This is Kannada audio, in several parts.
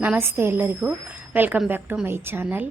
ನಮಸ್ತೆ ಎಲ್ಲರಿಗೂ welcome back to my channel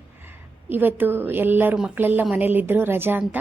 ಇವತ್ತು ಎಲ್ಲರೂ ಮಕ್ಕಳೆಲ್ಲ ಮನೇಲಿದ್ದರು ರಜಾ ಅಂತ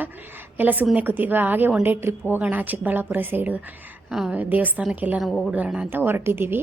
ಎಲ್ಲ ಸುಮ್ಮನೆ ಕೂತಿದ್ವಿ. ಹಾಗೆ ಒನ್ ಡೇ ಟ್ರಿಪ್ ಹೋಗೋಣ, ಚಿಕ್ಕಬಳ್ಳಾಪುರ ಸೈಡು ದೇವಸ್ಥಾನಕ್ಕೆಲ್ಲ ಹೋಗ್ಬಿಡೋಣ ಅಂತ ಹೊರಟಿದ್ದೀವಿ.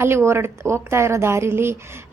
ಅಲ್ಲಿ ಹೊರಡ್ ಹೋಗ್ತಾ ಇರೋ ದಾರಿಲಿ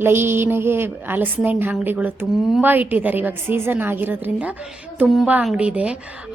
ಲೈನಿಗೆ ಹಲಸಿನ ಹಣ್ಣು ಅಂಗಡಿಗಳು ತುಂಬ ಇಟ್ಟಿದ್ದಾರೆ. ಇವಾಗ ಸೀಸನ್ ಆಗಿರೋದ್ರಿಂದ ತುಂಬ ಅಂಗಡಿ ಇದೆ.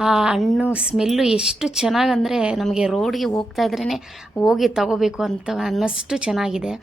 ಆ ಹಣ್ಣು ಸ್ಮೆಲ್ಲು ಎಷ್ಟು ಚೆನ್ನಾಗಂದರೆ ನಮಗೆ ರೋಡ್ಗೆ ಹೋಗ್ತಾ ಇದ್ರೇ ಹೋಗಿ ತಗೋಬೇಕು ಅಂತ ಅನ್ನಷ್ಟು ಚೆನ್ನಾಗಿದೆ.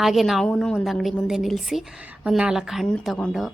ಹಾಗೆ ನಾವೂ ಒಂದು ಅಂಗಡಿ ಮುಂದೆ ನಿಲ್ಲಿಸಿ ಒಂದು ನಾಲ್ಕು ಹಣ್ಣು ತಗೊಂಡು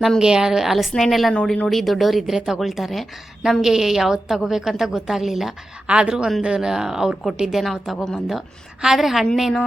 ನಮಗೆ ಹಲಸಿನ ಹಣ್ಣೆಲ್ಲ ನೋಡಿ ನೋಡಿ ದೊಡ್ಡವರಿದ್ದರೆ ತಗೊಳ್ತಾರೆ. ನಮಗೆ ಯಾವ್ದು ತಗೋಬೇಕಂತ ಗೊತ್ತಾಗಲಿಲ್ಲ. ಆದರೂ ಒಂದು ಅವ್ರು ಕೊಟ್ಟಿದ್ದೆ ನಾವು ತಗೊಂಬಂದು. ಆದರೆ ಹಣ್ಣೇನೋ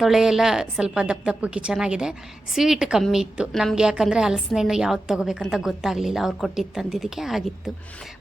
ತೊಳೆ ಎಲ್ಲ ಸ್ವಲ್ಪ ದಪ್ಪ ದಪ್ಪಕ್ಕೆ ಚೆನ್ನಾಗಿದೆ ಸ್ವೀಟ್ ಕಮ್ಮಿ ಇತ್ತು. ನಮಗೆ ಯಾಕಂದರೆ ಹಲಸಿನ ಹಣ್ಣು ಯಾವ್ದು ತೊಗೋಬೇಕಂತ ಗೊತ್ತಾಗಲಿಲ್ಲ. ಅವ್ರು ಕೊಟ್ಟಿದ್ದು ತಂದಿದ್ದಕ್ಕೆ ಆಗಿತ್ತು.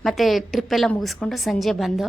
ಮತ್ತು ಟ್ರಿಪ್ಪೆಲ್ಲ ಮುಗಿಸ್ಕೊಂಡು ಸಂಜೆ ಬಂದು,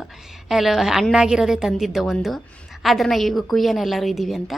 ಎಲ್ಲ ಹಣ್ಣಾಗಿರೋದೇ ತಂದಿದ್ದ ಒಂದು. ಅದನ್ನು ಈಗ ಕುಯ್ಯೋನೆಲ್ಲರೂ ಇದ್ದೀವಿ ಅಂತ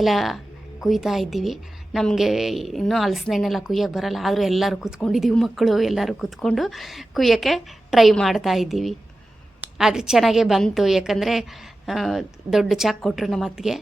ಎಲ್ಲ ಕುಯ್ತಾ ಇದ್ದೀವಿ. ನಮಗೆ ಇನ್ನೂ ಹಲಸಿನ ಹಣ್ಣೆಲ್ಲ ಕುಯ್ಯೋಕ್ಕೆ ಬರಲ್ಲ, ಆದರೂ ಎಲ್ಲರೂ ಕೂತ್ಕೊಂಡಿದ್ದೀವಿ ಮಕ್ಕಳು, ಎಲ್ಲರೂ ಕೂತ್ಕೊಂಡು ಕುಯ್ಯೋಕ್ಕೆ ಟ್ರೈ ಮಾಡ್ತಾ ಇದ್ದೀವಿ. ಆದರೆ ಚೆನ್ನಾಗೇ ಬಂತು, ಯಾಕಂದರೆ ದೊಡ್ಡ ಚಾಕ್ ಕೊಟ್ಟರು ನಮ್ಮ ಅತ್ತಿಗೆ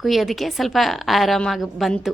ಕುಯ್ಯೋದಕ್ಕೆ ಸ್ವಲ್ಪ ಆರಾಮಾಗಿ ಬಂತು.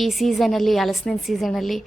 ಈ ಸೀಸನಲ್ಲಿ ಹಲಸಿನ ಸೀಸನಲ್ಲಿ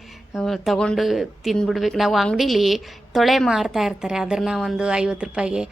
ತಗೊಂಡು ತಿಂದ್ಬಿಡ್ಬೇಕು ನಾವು ಅಂಗಡೀಲಿ ತೊಳೆ ಮಾರ್ತಾ ಇರ್ತಾರೆ. ಅದನ್ನು ಒಂದು ಐವತ್ತು ರೂಪಾಯಿಗೆ,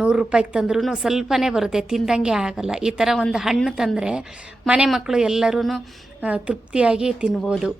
ನೂರು ರೂಪಾಯಿಗೆ ತಂದ್ರೂ ಸ್ವಲ್ಪನೇ ಬರುತ್ತೆ. ತಿಂದಂಗೆ ಆಗಲ್ಲ. ಈ ಥರ ಒಂದು ಹಣ್ಣು ತಂದರೆ ಮನೆ ಮಕ್ಕಳು ಎಲ್ಲರೂ ತೃಪ್ತಿಯಾಗಿ ತಿನ್ಬೋದು.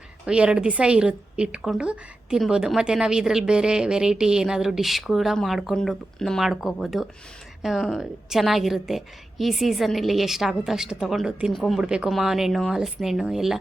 ಎರಡು ದಿವಸ ಇರು, ಇಟ್ಕೊಂಡು ತಿನ್ಬೋದು. ಮತ್ತು ನಾವು ಇದರಲ್ಲಿ ಬೇರೆ ವೆರೈಟಿ ಏನಾದರೂ ಡಿಶ್ ಕೂಡ ಮಾಡಿಕೊಂಡು ಮಾಡ್ಕೋಬೋದು. ಚೆನ್ನಾಗಿರುತ್ತೆ. ಈ ಸೀಸನಲ್ಲಿ ಎಷ್ಟಾಗುತ್ತೋ ಅಷ್ಟು ತೊಗೊಂಡು ತಿನ್ಕೊಂಬಿಡ್ಬೇಕು ಮಾವಿನ ಹಣ್ಣು ಹಲಸಿನ ಹಣ್ಣು ಎಲ್ಲ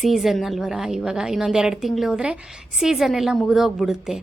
ಸೀಸನ್ ಅಲ್ವರ ಇವಾಗ. ಇನ್ನೊಂದೆರಡು ತಿಂಗಳು ಹೋದರೆ ಸೀಸನ್ ಎಲ್ಲ ಮುಗಿದೋಗ್ಬಿಡುತ್ತೆ.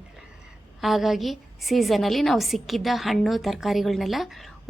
ಹಾಗಾಗಿ ಸೀಸನಲ್ಲಿ ನಾವು ಸಿಕ್ಕಿದ್ದ ಹಣ್ಣು ತರಕಾರಿಗಳನ್ನೆಲ್ಲ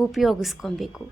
ಉಪಯೋಗಿಸ್ಕೊಬೇಕು.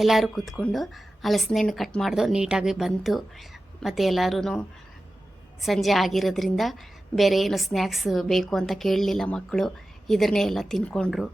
ಎಲ್ಲರೂ ಕೂತ್ಕೊಂಡು ಹಣ್ಣು ಕಟ್ ಮಾಡಿದೋ ನೀಟಾಗಿ ಬಂತು. ಮತ್ತು ಎಲ್ಲರೂ ಸಂಜೆ ಆಗಿರೋದ್ರಿಂದ ಬೇರೆ ಏನು ಸ್ನ್ಯಾಕ್ಸ್ ಬೇಕು ಅಂತ ಕೇಳಲಿಲ್ಲ ಮಕ್ಕಳು. ಇದನ್ನೇ ಎಲ್ಲ ತಿನ್ಕೊಂಡ್ರು.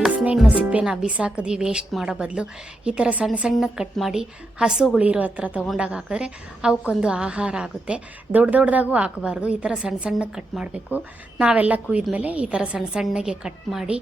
ಹಲಸಿನ ಹಣ್ಣು ಸಿಪ್ಪೆನ ಬಿಸಾಕದಿ ವೇಸ್ಟ್ ಮಾಡೋ ಬದಲು ಈ ಥರ ಸಣ್ಣ ಸಣ್ಣ ಕಟ್ ಮಾಡಿ ಹಸುಗಳು ಇರೋ ಹತ್ರ ತೊಗೊಂಡಾಗ ಹಾಕಿದ್ರೆ ಅವಕ್ಕೊಂದು ಆಹಾರ ಆಗುತ್ತೆ. ದೊಡ್ಡ ದೊಡ್ಡದಾಗೂ ಹಾಕಬಾರ್ದು. ಈ ಥರ ಸಣ್ಣ ಸಣ್ಣಗೆ ಕಟ್ ಮಾಡಬೇಕು. ನಾವೆಲ್ಲ ಕುಯ್ದ್ಮೇಲೆ ಈ ಥರ ಸಣ್ಣ ಸಣ್ಣಗೆ ಕಟ್ ಮಾಡಿ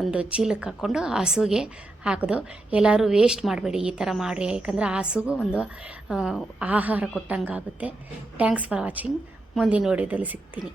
ಒಂದು ಚೀಲಕ್ಕೆ ಹಾಕ್ಕೊಂಡು ಹಸುಗೆ ಹಾಕಿದು. ಎಲ್ಲರೂ ವೇಸ್ಟ್ ಮಾಡಬೇಡಿ ಈ ಥರ ಮಾಡಿರಿ. ಯಾಕಂದರೆ ಹಸುಗೂ ಒಂದು ಆಹಾರ ಕೊಟ್ಟಂಗೆ ಆಗುತ್ತೆ ಥ್ಯಾಂಕ್ಸ್ ಫಾರ್ ವಾಚಿಂಗ್ ಮುಂದಿನ ವಿಡಿಯೋದಲ್ಲಿ ಸಿಗ್ತೀನಿ.